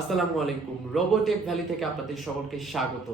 আসসালামু আলাইকুম। রোবোটেক ভ্যালি থেকে আপনাদের সকলকে স্বাগত।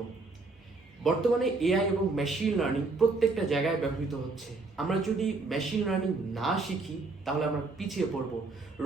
বর্তমানে এআই এবং মেশিন লার্নিং প্রত্যেকটা জায়গায় ব্যবহৃত হচ্ছে। আমরা যদি মেশিন লার্নিং না শিখি, তাহলে আমরা পিছিয়ে পড়ব।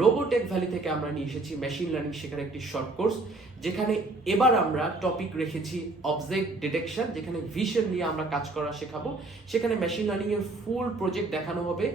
রোবোটেক ভ্যালি থেকে আমরা নিয়ে এসেছি মেশিন লার্নিং শেখার একটি শর্ট কোর্স, যেখানে এবার আমরা টপিক রেখেছি অবজেক্ট ডিটেকশন, যেখানে ভিশন নিয়ে আমরা কাজ করা শেখাবো। সেখানে মেশিন লার্নিং এর ফুল প্রজেক্ট দেখানো হবে।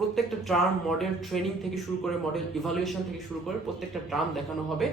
প্রত্যেকটা টার্ম মডেল ট্রেনিং থেকে শুরু করে মডেল ইভালুয়েশন থেকে শুরু করে প্রত্যেকটা টার্ম দেখানো হবে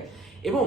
এবং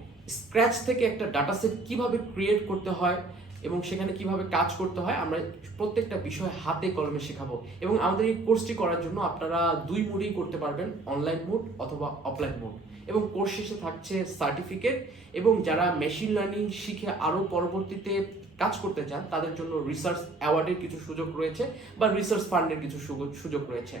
স্ক্র্যাচ থেকে একটা ডাটা সেট কীভাবে ক্রিয়েট করতে হয় এবং সেখানে কীভাবে কাজ করতে হয়, আমরা প্রত্যেকটা বিষয় হাতে কলমে শেখাবো। এবং আমাদের এই কোর্সটি করার জন্য আপনারা দুই মোডেই করতে পারবেন অনলাইন মোড অথবা অফলাইন মোড এবং কোর্স শেষে থাকছে সার্টিফিকেট এবং যারা মেশিন লার্নিং শিখে আরও পরবর্তীতে কাজ করতে চান, তাদের জন্য রিসার্চ অ্যাওয়ার্ডের কিছু সুযোগ রয়েছে বা রিসার্চ ফান্ডের কিছু সুযোগ- রয়েছে।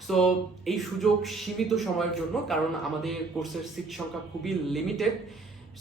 সো এই সুযোগ সীমিত সময়ের জন্য, কারণ আমাদের কোর্সের সিট সংখ্যা খুবই লিমিটেড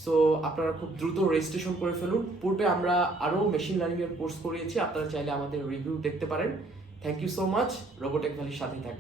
সো আপনারা খুব দ্রুত রেজিস্ট্রেশন করে ফেলুন। পূর্বে আমরা আরও মেশিন লার্নিংয়ের কোর্স করিয়েছি, আপনারা চাইলে আমাদের রিভিউ দেখতে পারেন। Thank you so much Robotech ভ্যালির সাথেই থাকবেন।